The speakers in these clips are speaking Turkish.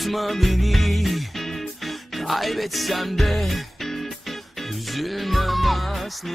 Unutma beni. Kaybetsem de Üzülmem asla.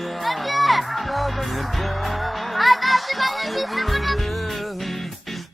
Ne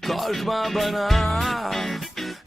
Korkma bana.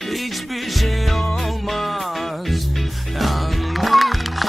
Hiçbir şey olmaz. Yanlış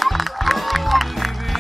gibi.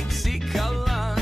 Eksik kalan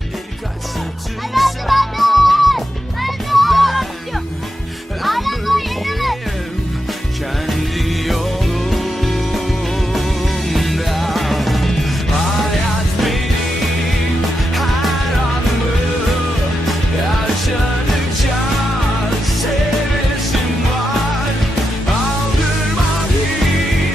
Birkaç saçım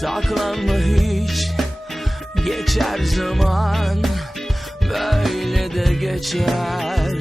Saklanma hiç Geçer zaman Böyle de geçer.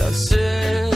Yazık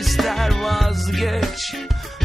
ister vazgeç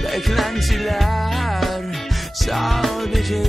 Beklentiler. Sadece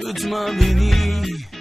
Tutma beni.